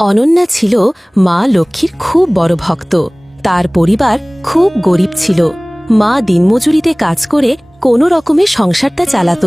অনন্যা ছিল মা লক্ষ্মীর খুব বড় ভক্ত। তার পরিবার খুব গরিব ছিল। মা দিনমজুরিতে কাজ করে কোনো রকমে সংসারটা চালাত।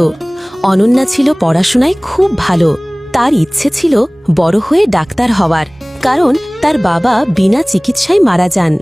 অনন্যা ছিল পড়াশোনায় খুব ভালো। তার ইচ্ছে ছিল বড় হয়ে ডাক্তার হওয়ার, কারণ তার বাবা বিনা চিকিৎসায় মারা যান।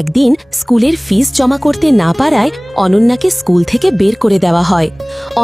একদিন স্কুলের ফিস জমা করতে না পারায় অনন্যাকে স্কুল থেকে বের করে দেওয়া হয়।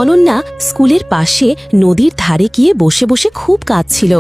অনন্যা স্কুলের পাশে নদীর ধারে গিয়ে বসে বসে খুব কাঁদছিল।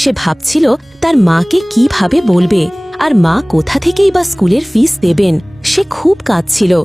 সে ভাবছিল তার মাকে কীভাবে বলবে? আর মা কোথা থেকেই বা স্কুলের ফিস দেবেন? সে খুব কাঁদছিল।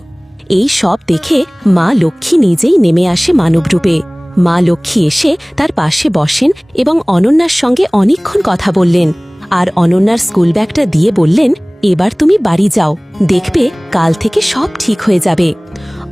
এই সব দেখে মা লক্ষ্মী নিজেই নেমে আসে মানবরূপে মা লক্ষ্মী এসে তার পাশে বসেন এবং অনন্যার সঙ্গে অনেকক্ষণ কথা বললেন। আর অনন্যার স্কুল ব্যাগটা দিয়ে বললেন, এবার তুমি বাড়ি যাও। দেখবে কাল থেকে সব ঠিক হয়ে যাবে।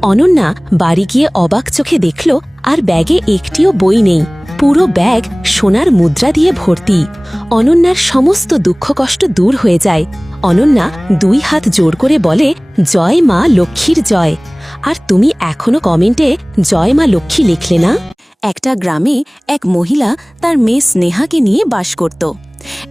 অনন্যা বাড়ি গিয়ে অবাক চোখে দেখল, আর ব্যাগে একটিও বই নেই। পুরো ব্যাগ সোনার মুদ্রা দিয়ে ভর্তি। অনন্যার সমস্ত দুঃখ কষ্ট দূর হয়ে যায়। অনন্যা দুই হাত জোর করে বলে, জয় মা লক্ষ্মীর জয়। আর তুমি এখনও কমেন্টে, জয় মা লক্ষ্মী লিখলে না? একটা গ্রামে এক মহিলা তার মেয়ে স্নেহাকে নিয়ে বাস করত।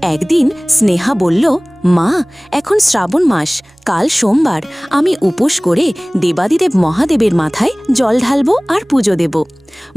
একদিন স্নেহা বলল, মা, এখন শ্রাবণ মাস। কাল সোমবার আমি উপোস করে দেবাদিদেব মহাদেবের মাথায় জল ঢালব আর পুজো দেব।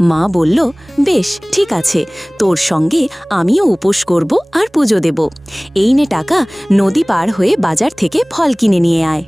মা বলল, বেশ, ঠিক আছে, তোর সঙ্গে আমিও উপোস করব আর পুজো দেব। এই নে টাকা, নদী পার হয়ে বাজার থেকে ফল কিনে নিয়ে আয়।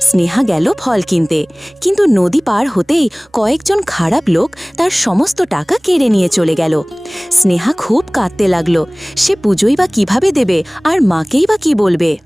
স্নেহা গেল ফল কিনতে। কিন্তু নদী পার হতেই কয়েকজন খারাপ লোক তার সমস্ত টাকা কেড়ে নিয়ে চলে গেল। স্নেহা খুব কাঁদতে লাগল, সে পুজোই বা কীভাবে দেবে আর মাকেই বা কি বলবে?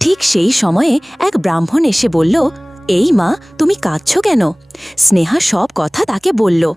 ঠিক সেই সময়ে এক ব্রাহ্মণ এসে বলল এই মা তুমি কাঁদছ কেন? স্নেহা সব কথা তাকে বলল।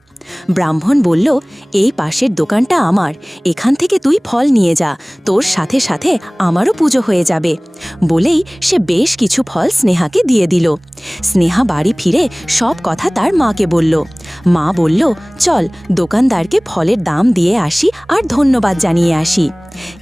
ব্রাহ্মণ বলল, এই পাশের দোকানটা আমার। এখান থেকে তুই ফল নিয়ে যা। তোর সাথে সাথে আমারও পুজো হয়ে যাবে। বলেই সে বেশ কিছু ফল স্নেহাকে দিয়ে দিল। স্নেহা বাড়ি ফিরে সব কথা তার মাকে বলল। মা বলল, চল, দোকানদারকে ফলের দাম দিয়ে আসি আর ধন্যবাদ জানিয়ে আসি।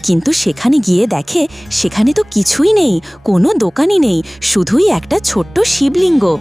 কিন্তু সেখানে গিয়ে দেখে, সেখানে তো কিছুই নেই, কোনো দোকানই নেই, শুধুই একটা ছোট্ট শিবলিঙ্গ।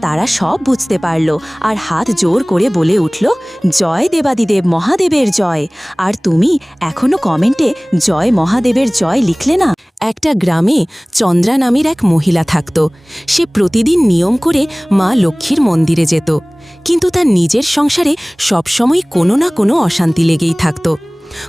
তারা সব বুঝতে পারল আর হাত জোর করে বলে উঠল, জয় দেবাদিদেব মহাদেবের জয়। আর তুমি এখনও কমেন্টে জয় মহাদেবের জয় লিখলে না? একটা গ্রামে চন্দ্রা নামের এক মহিলা থাকত। সে প্রতিদিন নিয়ম করে মা লক্ষ্মীর মন্দিরে যেত। কিন্তু তার নিজের সংসারে সবসময় কোনো না কোনো অশান্তি লেগেই থাকত।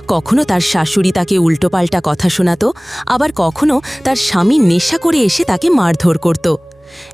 কখনো তার শাশুড়ি তাকে উল্টোপাল্টা কথা শোনাত, আবার কখনো তার স্বামী নেশা করে এসে তাকে মারধর করত।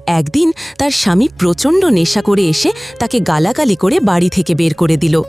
একদিন তার স্বামী প্রচণ্ড নেশা করে এসে তাকে গালাগালি করে বাড়ি থেকে বের করে দিল।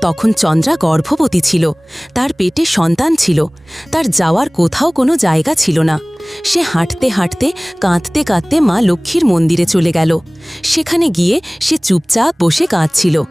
তখন চন্দ্রা গর্ভবতী ছিল। তার পেটে সন্তান ছিল। তার যাওয়ার কোথাও কোনো জায়গা ছিল না। সে হাঁটতে হাঁটতে, কাঁদতে কাঁদতে মা লক্ষ্মীর মন্দিরে চলে গেল। সেখানে গিয়ে সে চুপচাপ বসে কাঁদছিল।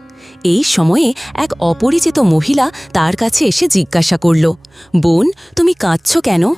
এই সময়ে এক অপরিচিত মহিলা তার কাছে এসে জিজ্ঞাসা করল, বোন, তুমি কাঁদছ কেন?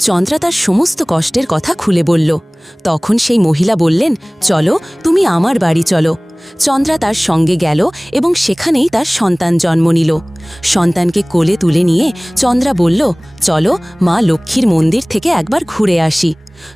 চন্দ্রা তার সমস্ত কষ্টের কথা খুলে বলল তখন সেই মহিলা বললেন, চলো, তুমি আমার বাড়ি চলো। চন্দ্রা তার সঙ্গে গেল এবং সেখানেই তার সন্তান জন্ম নিল। সন্তানকে কোলে তুলে নিয়ে চন্দ্রা বলল, চলো, মা লক্ষ্মীর মন্দির থেকে একবার ঘুরে আসি।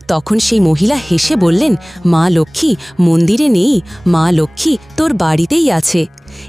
তখন সেই মহিলা হেসে বললেন, মা লক্ষ্মী, মন্দিরে নেই। মা লক্ষ্মী তোর বাড়িতেই আছে।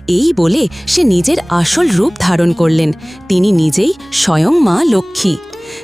এই বলে সে নিজের আসল রূপ ধারণ করলেন। তিনি নিজেই স্বয়ং মা লক্ষ্মী।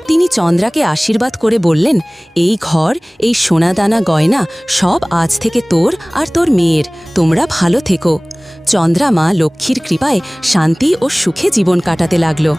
তিনি চন্দ্রাকে আশীর্বাদ করে বললেন, এই ঘর, এই সোনাদানা গয়না সব আজ থেকে তোর আর তোর মেয়ের। তোমরা ভালো থেকো। চন্দ্রা মা লক্ষ্মীর কৃপায় শান্তি ও সুখে জীবন কাটাতে লাগল।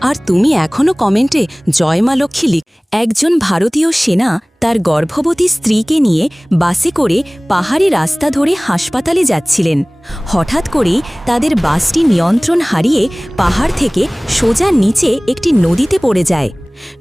আর তুমি এখনও কমেন্টে জয় মা লক্ষ্মী লিখ একজন ভারতীয় সেনা তার গর্ভবতী স্ত্রীকে নিয়ে বাসে করে পাহাড়ি রাস্তা ধরে হাসপাতালে যাচ্ছিলেন। হঠাৎ করেই তাদের বাসটি নিয়ন্ত্রণ হারিয়ে পাহাড় থেকে সোজা নিচে একটি নদীতে পড়ে যায়।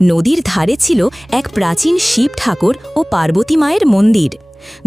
নদীর ধারে ছিল এক প্রাচীন শিব ঠাকুর ও পার্বতী মায়ের মন্দির।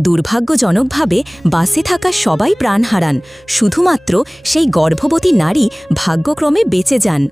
দুর্ভাগ্যজনকভাবে বাসে থাকা সবাই প্রাণ হারান, শুধুমাত্র সেই গর্ভবতী নারী ভাগ্যক্রমে বেঁচে যান।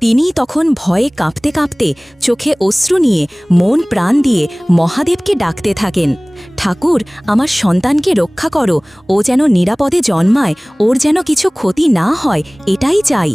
তিনি তখন ভয়ে কাঁপতে কাঁপতে চোখে অশ্রু নিয়ে মন প্রাণ দিয়ে মহাদেবকে ডাকতে থাকেন, ঠাকুর, আমার সন্তানকে রক্ষা করো, ও যেন নিরাপদে জন্মায়, ওর যেন কিছু ক্ষতি না হয়, এটাই চাই।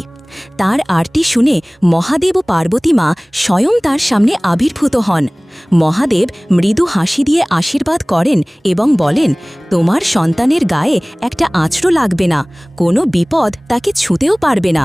তার আরতি শুনে মহাদেব ও পার্বতী মা স্বয়ং তার সামনে আবির্ভূত হন। মহাদেব মৃদু হাসি দিয়ে আশীর্বাদ করেন এবং বলেন, তোমার সন্তানের গায়ে একটা আঁচড়ো লাগবে না, কোনো বিপদ তাকে ছুঁতেও পারবে না।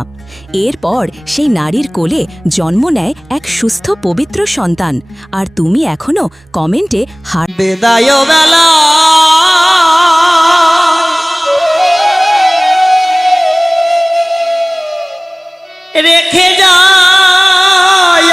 এরপর সেই নারীর কোলে জন্ম নেয় এক সুস্থ, পবিত্র সন্তান। আর তুমি এখনও কমেন্টে বেলা রেখে যাই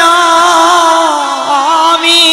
আমি।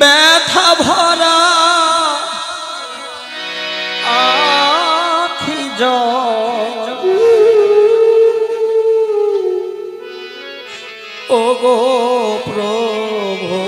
ব্যথা ভরা আখি ও প্রভু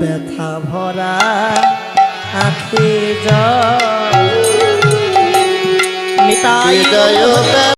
ব্যথা ভরা আখি যা নিতাই